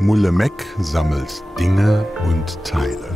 Mulle Meck sammelt Dinge und Teile.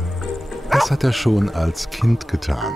Das hat er schon als Kind getan.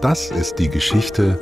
Das ist die Geschichte,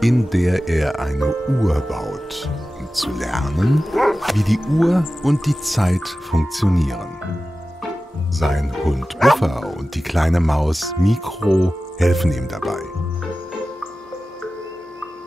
in der er eine Uhr baut, um zu lernen, wie die Uhr und die Zeit funktionieren. Sein Hund Buffer und die kleine Maus Mikro helfen ihm dabei.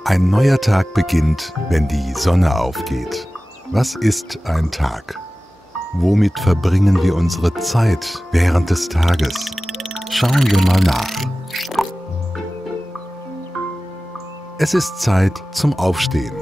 Ein neuer Tag beginnt, wenn die Sonne aufgeht. Was ist ein Tag? Womit verbringen wir unsere Zeit während des Tages? Schauen wir mal nach. Es ist Zeit zum Aufstehen.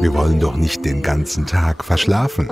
Wir wollen doch nicht den ganzen Tag verschlafen.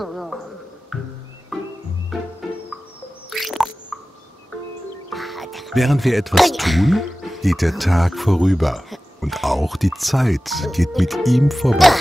Während wir etwas tun, geht der Tag vorüber und auch die Zeit geht mit ihm vorbei.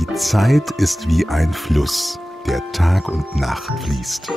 Die Zeit ist wie ein Fluss, der Tag und Nacht fließt.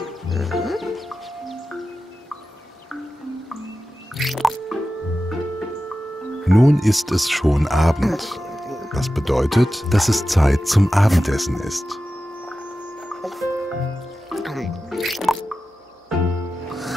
Nun ist es schon Abend. Das bedeutet, dass es Zeit zum Abendessen ist.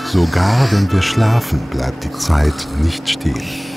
Sogar wenn wir schlafen, bleibt die Zeit nicht stehen.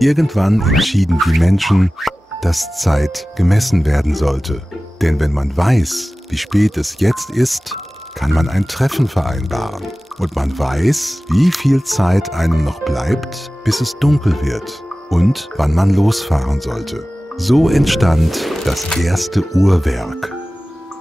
Irgendwann entschieden die Menschen, dass Zeit gemessen werden sollte. Denn wenn man weiß, wie spät es jetzt ist, kann man ein Treffen vereinbaren. Und man weiß, wie viel Zeit einem noch bleibt, bis es dunkel wird und wann man losfahren sollte. So entstand das erste Uhrwerk.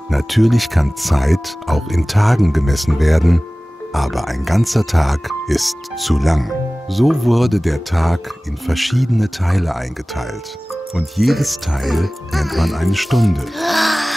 Natürlich kann Zeit auch in Tagen gemessen werden, aber ein ganzer Tag ist zu lang. So wurde der Tag in verschiedene Teile eingeteilt. Und jedes Teil nennt man eine Stunde.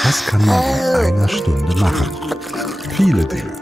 Was kann man in einer Stunde machen? Viele Dinge.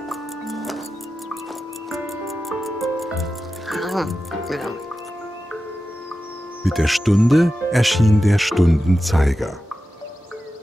Mit der Stunde erschien der Stundenzeiger.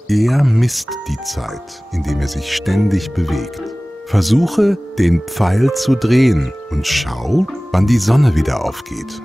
Er misst die Zeit, indem er sich ständig bewegt. Versuche, den Pfeil zu drehen und schau, wann die Sonne wieder aufgeht.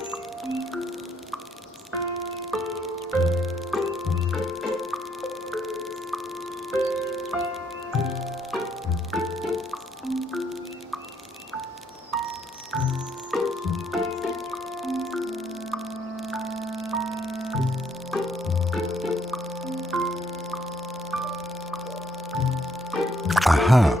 Aha,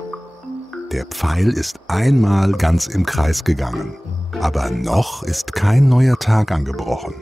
der Pfeil ist einmal ganz im Kreis gegangen, aber noch ist kein neuer Tag angebrochen.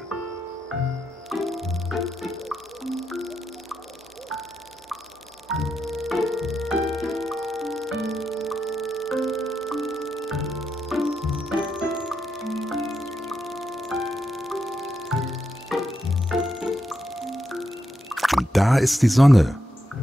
Und da ist die Sonne.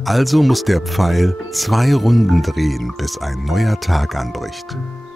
Also muss der Pfeil zwei Runden drehen, bis ein neuer Tag anbricht.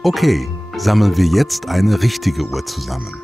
Okay, sammeln wir jetzt eine richtige Uhr zusammen.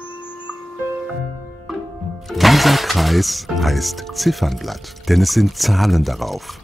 Dieser Kreis heißt Ziffernblatt, denn es sind Zahlen darauf.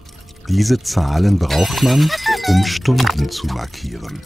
Diese Zahlen braucht man, um Stunden zu markieren.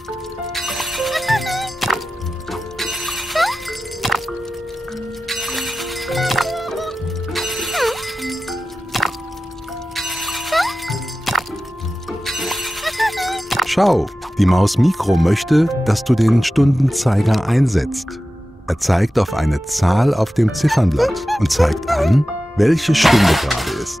Schau, die Maus Mikro möchte, dass du den Stundenzeiger einsetzt. Er zeigt auf eine Zahl auf dem Ziffernblatt und zeigt an, welche Stunde gerade ist.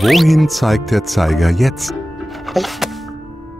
Wohin zeigt der Zeiger jetzt?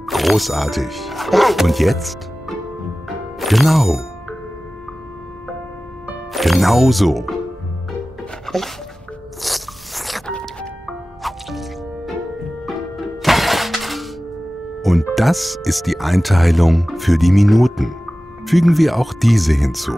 Großartig. Und jetzt? Genau. Genau so. Und das ist die Einteilung für die Minuten. Fügen wir auch diese hinzu.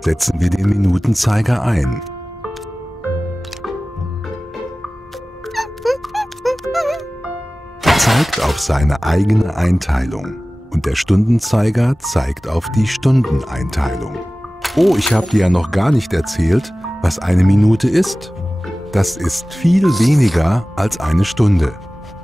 Setzen wir den Minutenzeiger ein. zeigt auf seine eigene Einteilung und der Stundenzeiger zeigt auf die Stundeneinteilung. Oh, ich habe dir ja noch gar nicht erzählt, was eine Minute ist. Das ist viel weniger als eine Stunde.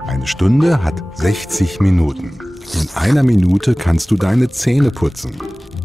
Eine Stunde hat 60 Minuten. In einer Minute kannst du deine Zähne putzen.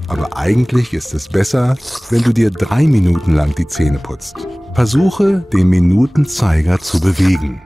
Aber eigentlich ist es besser, wenn du dir drei Minuten lang die Zähne putzt. Versuche, den Minutenzeiger zu bewegen.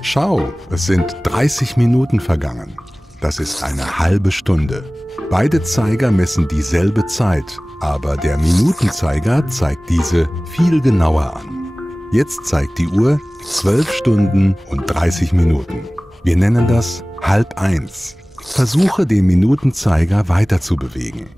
Schau, es sind 30 Minuten vergangen. Das ist eine halbe Stunde. Beide Zeiger messen dieselbe Zeit, aber der Minutenzeiger zeigt diese viel genauer an. Jetzt zeigt die Uhr 12 Stunden und 30 Minuten. Wir nennen das halb eins. Versuche den Minutenzeiger weiter zu bewegen.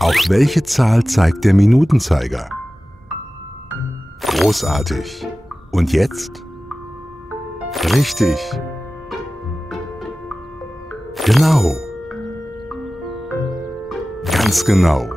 Auf welche Zahl zeigt der Minutenzeiger? Großartig. Und jetzt? Richtig. Genau. Ganz genau.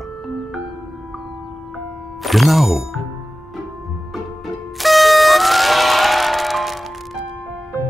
Genau.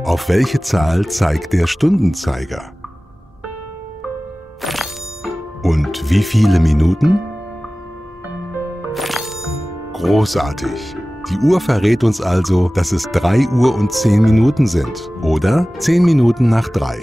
Auf welche Zahl zeigt der Stundenzeiger? Und wie viele Minuten? Großartig. Die Uhr verrät uns also, dass es 3 Uhr und 10 Minuten sind oder 10 Minuten nach 3.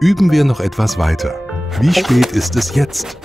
Üben wir noch etwas weiter. Wie spät ist es jetzt?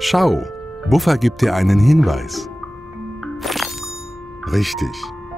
Schau, Buffer gibt dir einen Hinweis. Richtig.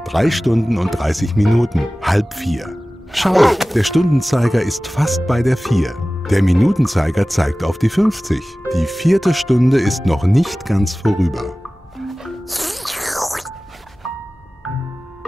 3 Stunden und 30 Minuten, halb vier. Schau, der Stundenzeiger ist fast bei der 4. Der Minutenzeiger zeigt auf die 50. Die vierte Stunde ist noch nicht ganz vorüber.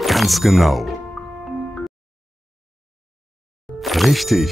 Ganz genau. Richtig.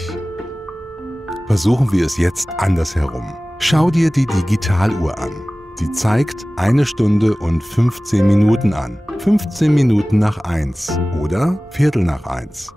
Versuchen wir es jetzt andersherum. Schau dir die Digitaluhr an. Sie zeigt eine Stunde und 15 Minuten an. 15 Minuten nach 1 oder Viertel nach 1.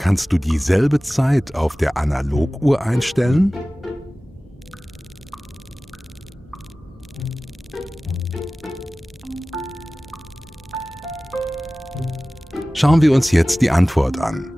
Kannst du dieselbe Zeit auf der Analoguhr einstellen? Schauen wir uns jetzt die Antwort an.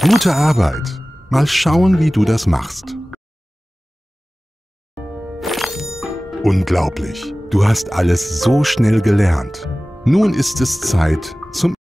Gute Arbeit! Mal schauen, wie du das machst. Unglaublich! Du hast alles so schnell gelernt. Nun ist es Zeit zum.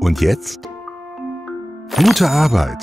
Und jetzt? Gute Arbeit.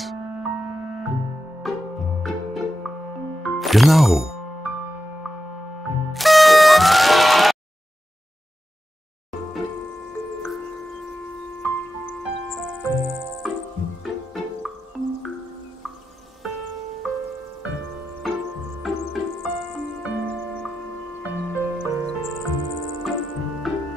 Genau.